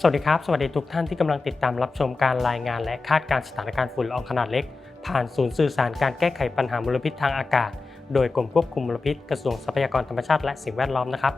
สวัสดีครับ สวัสดีทุกท่านที่กำลังติดตามรับชมการรายงานและคาดการสถานการณ์ฝุ่นละอองขนาดเล็ก ผ่านศูนย์สื่อสารการแก้ไขปัญหามลพิษทางอากาศ โดยกรมควบคุมมลพิษกระทรวงทรัพยากรธรรมชาติและสิ่งแวดล้อมนะครับ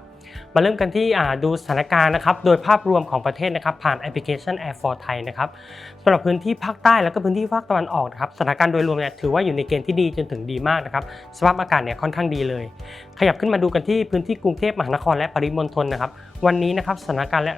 มาเริ่มกันที่ดูสถานการณ์นะครับ โดยภาพรวมของประเทศนะครับ ผ่านแอปพลิเคชัน Air for Thai นะครับสำหรับพื้นที่ภาคใต้แล้วก็พื้นที่ภาคตะวันออกนะครับสถานการณ์โดยรวมเนี่ยถือว่าอยู่ในเกณฑ์ที่ดีจนถึงดีมากนะครับสภาพอากาศเนี่ยค่อนข้างดีเลย ขยับขึ้นมาดูกันที่พื้นที่กรุงเทพมหานครและปริมณฑลนะครับ วันนี้นะครับสถานการณ์และ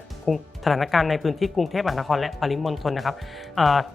สถานการณ์ในพื้นที่กรุงเทพมหานครและปริมณฑลนะครับ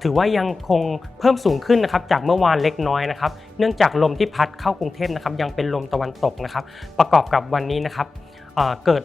ถือว่ายังคงเพิ่มสูงขึ้นนะครับจากเมื่อวานเล็กน้อยนะครับ เนื่องจากลมที่พัดเข้ากรุงเทพนะครับยังเป็นลมตะวันตกนะครับ ประกอบกับวันนี้นะครับ เกิด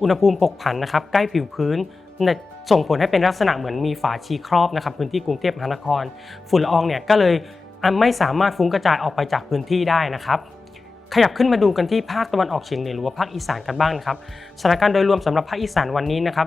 อุณหภูมิผกผันนะครับใกล้ผิวพื้นส่งผลให้เป็นลักษณะเหมือนมีฝาชีครอบนะครับพื้นที่กรุงเทพมหานคร ฝุ่นละอองเนี่ยก็เลยไม่สามารถฟุ้งกระจายออกไปจากพื้นที่ได้นะครับขยับขึ้นมาดูกันที่ภาคตะวันออกเฉียงเหนือหรือว่าภาคอีสานกันบ้างนะครับสถานการณ์โดยรวมสำหรับภาคอีสานวันนี้นะครับ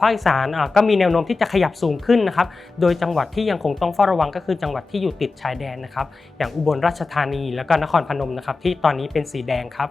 ภาคอีสานก็มีแนวโน้มที่จะขยับสูงขึ้นนะครับโดยจังหวัดที่ยังคงต้องเฝ้าระวังก็คือจังหวัดที่อยู่ติดชายแดนนะครับอย่างอุบลราชธานีแล้วก็นครพนมนะครับที่ตอนนี้เป็นสีแดงครับ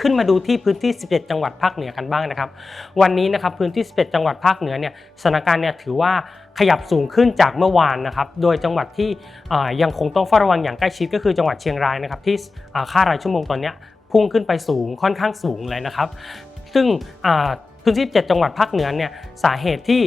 ขึ้นมาดูที่พื้นที่ 11 จังหวัดภาคเหนือกันบ้างนะครับ วันนี้นะครับพื้นที่ 11 จังหวัดภาคเหนือเนี่ยสถานการณ์เนี่ยถือว่าขยับสูงขึ้นจากเมื่อวานนะครับ โดยจังหวัดที่ยังคงต้องเฝ้าระวังอย่างใกล้ชิดก็คือจังหวัดเชียงรายนะครับที่ค่ารายชั่วโมงตอนนี้พุ่งขึ้นไปสูงค่อนข้างสูงเลยนะครับ ซึ่งพื้นที่ 7 จังหวัดภาคเหนือเนี่ยสาเหตุที่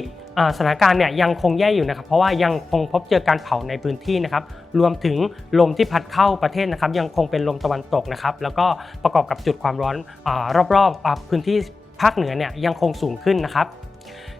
สถานการณ์เนี่ยยังคงแย่อยู่นะครับ เพราะว่ายังคงพบเจอการเผาในพื้นที่นะครับ รวมถึงลมที่พัดเข้าประเทศนะครับ ยังคงเป็นลมตะวันตกนะครับ แล้วก็ประกอบกับจุดความร้อนอรอบๆพื้นที่ภาคเหนือเนี่ยยังคงสูงขึ้นนะครับ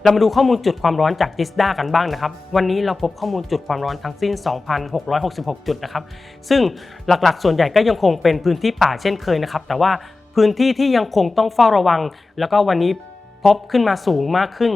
เรามาดูข้อมูลจุดความร้อนจากจิสดากันบ้างนะครับ วันนี้เราพบข้อมูลจุดความร้อนทั้งสิ้น 2,666 จุดนะครับ ซึ่งหลักๆ ส่วนใหญ่ก็ยังคงเป็นพื้นที่ป่าเช่นเคยนะครับ แต่ว่าพื้นที่ที่ยังคงต้องเฝ้าระวัง แล้วก็วันนี้ พบขึ้นมาสูงมากขึ้น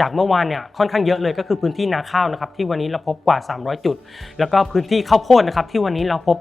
จากเมื่อวานเนี่ยค่อนข้างเยอะเลยก็คือพื้นที่นาข้าวนะครับที่วันนี้เราพบกว่า 300 จุด แล้วก็พื้นที่ข้าวโพดนะครับที่วันนี้เราพบ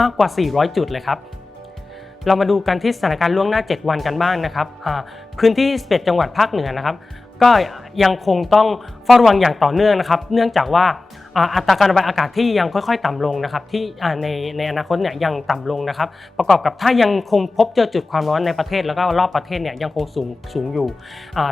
มากกว่า 400 จุดเลยครับเรามาดูกันที่สถานการณ์ล่วงหน้า 7 วันกันบ้างนะครับพื้นที่ 11 จังหวัดภาคเหนือนะครับ ก็ยังคงต้องเฝ้าระวังอย่างต่อเนื่องนะครับ เนื่องจากว่า อัตราการระบายอากาศที่ยังค่อยๆ ต่ำลงนะครับที่ในในอนาคตเนี่ยยังต่ำลงนะครับ ประกอบกับถ้ายังคงพบเจอจุดความร้อนในประเทศแล้วก็รอบประเทศเนี่ยยังคงสูงสูงอยู่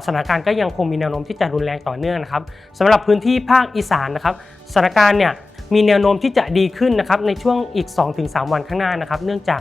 สถานการณ์ก็ยังคงมีแนวโน้มที่จะรุนแรงต่อเนื่องนะครับสำหรับพื้นที่ภาคอีสานนะครับสถานการณ์เนี่ยมีแนวโน้มที่จะดีขึ้นนะครับในช่วงอีก 2-3 วันข้างหน้านะครับ เนื่องจาก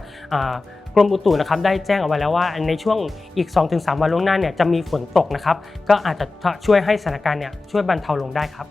กรมอุตุนะครับได้แจ้งเอาไว้แล้วว่าในช่วงอีก 2-3 วันล่วงหน้าเนี่ยจะมีฝนตกนะครับ ก็อาจจะช่วยให้สถานการณ์เนี่ยช่วยบรรเทาลงได้ครับ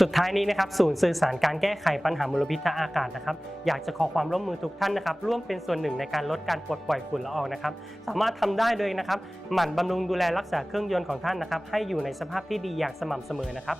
สุดท้ายนี้นะครับศูนย์สื่อสารการแก้ไขปัญหามลพิษทางอากาศนะครับ อยากจะขอความร่วมมือทุกท่านนะครับร่วมเป็นส่วนหนึ่งในการลดการปลดปล่อยฝุ่นละอองนะครับ สามารถทำได้โดยนะครับหมั่นบำรุงดูแลรักษาเครื่องยนต์ของท่านนะครับ ให้อยู่ในสภาพที่ดีอย่างสม่ำเสมอนะครับ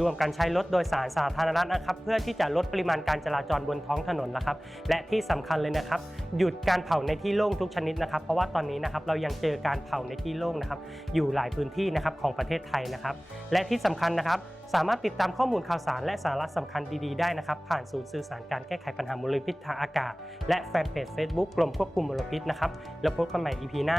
รวมกันใช้รถโดยสารสาธารณะนะครับ เพื่อที่จะลดปริมาณการจราจรบนท้องถนนนะครับ และที่สำคัญเลยนะครับ หยุดการเผาในที่โล่งทุกชนิดนะครับ เพราะว่าตอนนี้นะครับเรายังเจอการเผาในที่โล่งนะครับ อยู่หลายพื้นที่นะครับของประเทศไทยนะครับ และที่สำคัญนะครับ สามารถติดตามข้อมูลข่าวสารและสาระสำคัญดีๆได้นะครับ ผ่านศูนย์สื่อสารการแก้ไขปัญหามลพิษทางอากาศ และแฟนเพจ Facebook กรมควบคุมมลพิษนะครับแล้วพบกันใหม่ EP หน้า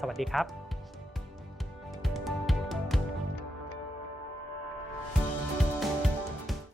สวัสดีครับ